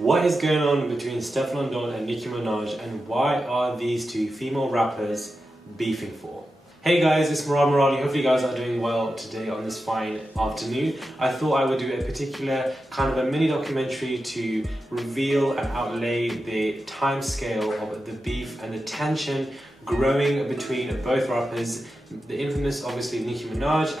What is going on between Stefflon Don and Nicki Minaj and why are these two female rappers beefing for? Hey guys, it's Murad Merali. Hopefully you guys are doing well today on this fine afternoon. I thought I would do a particular kind of a mini documentary to reveal and outlay the time scale of the beef and the tension growing between both rappers, the infamous obviously Nicki Minaj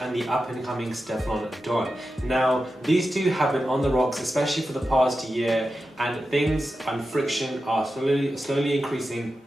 and the up and coming Stefflon Don. Now, these two have been on the rocks, especially for the past year, and things and friction are slowly, slowly increasing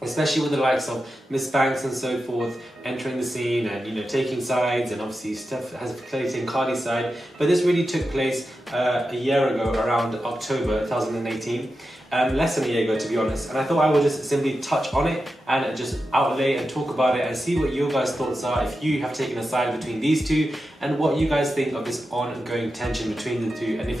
especially with the likes of Miss Banks and so forth entering the scene and you know taking sides and obviously Steph has clearly taken Cardi's side. But this really took place uh, a year ago around October 2018 um, less than a year ago to be honest. And I thought I would just simply touch on it and just outlay and talk about it and see what your guys thoughts are if you have taken a side between these two and what you guys think of this ongoing tension between the two and if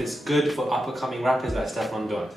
it's good for up and coming rappers like Stefflon Don.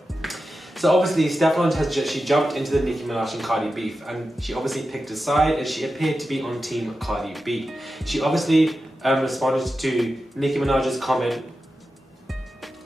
So obviously Stefflon has just, she jumped into the Nicki Minaj and Cardi beef and she obviously picked a side and she appeared to be on team Cardi B. She obviously um, responded to Nicki Minaj's comment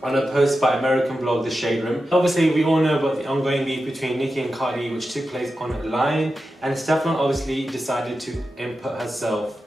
on a post by American blog The Shade Room. Obviously we all know about the ongoing beef between Nicki and Cardi which took place online and Stefflon obviously decided to input herself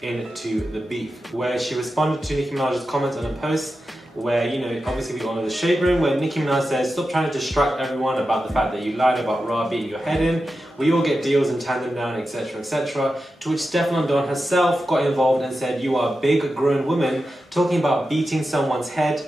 into the beef where she responded to Nicki Minaj's comments on a post where, you know, obviously we all know the shade room, where Nicki Minaj says, stop trying to distract everyone about the fact that you lied about Rah beating your head in. We all get deals and tandem down, etc., etc. To which Stefflon Don herself got involved and said, you are a big grown woman talking about beating someone's head,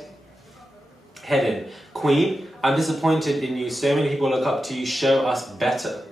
head in. Queen, I'm disappointed in you. So many people look up to you. Show us better.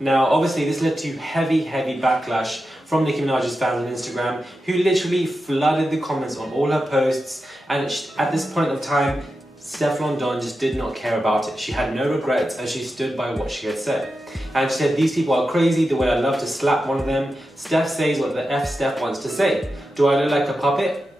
Now, obviously, this led to heavy, heavy backlash from Nicki Minaj's fans on Instagram, who literally flooded the comments on all her posts. And at this point of time, Stefflon Don just did not care about it. She had no regrets and she stood by what she had said. And she said, these people are crazy, the way I love to slap one of them. Steph says what the F Steph wants to say. Do I look like a puppet?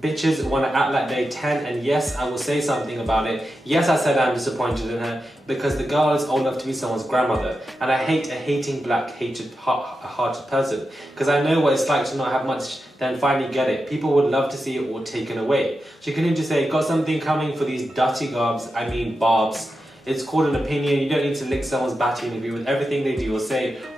Bitches want to act like they 10 and yes I will say something about it. Yes I said I'm disappointed in her because the girl is old enough to be someone's grandmother and I hate a hating black hated hearted person because I know what it's like to not have much then finally get it. People would love to see it all taken away. She continued to say got something coming for these dirty garbs I mean barbs it's called an opinion. You don't need to lick someone's batty and agree with everything they do or say.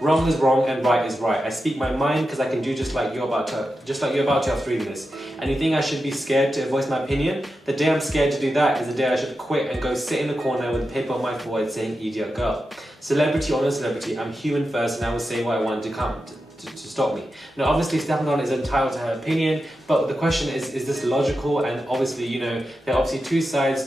Wrong is wrong and right is right. I speak my mind because I can do just like you're about to, just like you're about to after reading this. And you think I should be scared to voice my opinion? The day I'm scared to do that is the day I should quit and go sit in the corner with a paper on my forehead saying idiot girl. Celebrity or no celebrity, I'm human first and I will say what I want to come. To, to, to, stop me. Now, obviously, Stefflon is entitled to her opinion, but the question is, is this logical? And obviously, you know, there are obviously two sides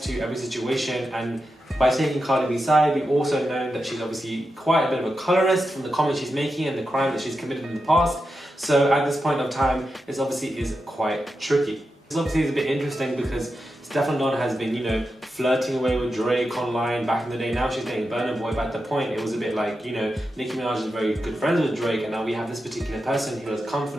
to every situation, and by taking Cardi B's side, we've also known that she's obviously quite a bit of a colorist from the comments she's making and the crime that she's committed in the past. So at this point of time, this obviously is quite tricky. This obviously is a bit interesting because Stefflon Don has been, you know, flirting away with Drake online back in the day. Now she's dating Burna Boy, but at the point it was a bit like, you know, Nicki Minaj is very good friends with Drake, and now we have this particular person who has come from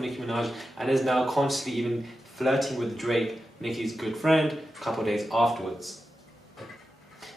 Nicki Minaj and is now constantly even flirting with Drake, Nicki's good friend, a couple days afterwards.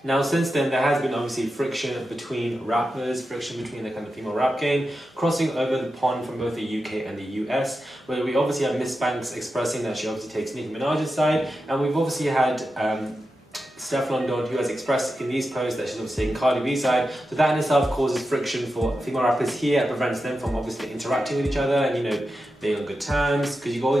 Now, since then, there has been obviously friction between rappers, friction between the kind of female rap game, crossing over the pond from both the UK and the US, where we obviously have Miss Banks expressing that she obviously takes Nicki Minaj's side, and we've obviously had um, Stefflon Don, who has expressed in these posts that she's obviously taking Cardi B's side. So that in itself causes friction for female rappers here. Prevents them from obviously interacting with each other and, you know, being on good terms because you're always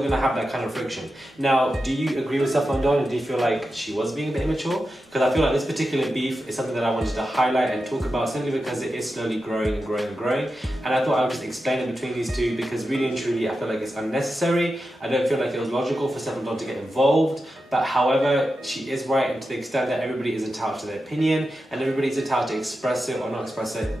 going to have that kind of friction. Now, do you agree with Stefflon Don and do you feel like she was being a bit immature? Because I feel like this particular beef is something that I wanted to highlight and talk about simply because it is slowly growing and growing and growing. And I thought I would just explain it between these two because really and truly I feel like it's unnecessary. I don't feel like it was logical for Stefflon Don to get involved. But however, she is right and to the extent that everybody is entitled to their opinion and everybody is entitled to express it or not express it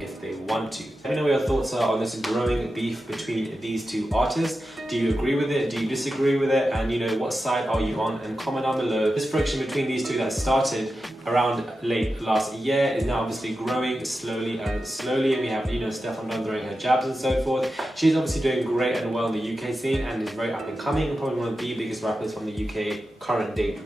if they want to. Let me know what your thoughts are on this growing beef between these two artists. Do you agree with it? Do you disagree with it? And you know, what side are you on? And comment down below. This friction between these two that started around late last year is now obviously growing slowly and slowly. And we have, you know, Stefflon Don throwing her jabs and so forth. She's obviously doing great and well in the UK scene and is very up and coming. Probably one of the biggest rappers from the UK current date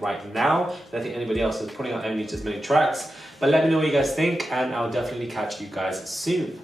right now. I don't think anybody else is putting out any as many tracks. But let me know what you guys think and I'll definitely catch you guys soon.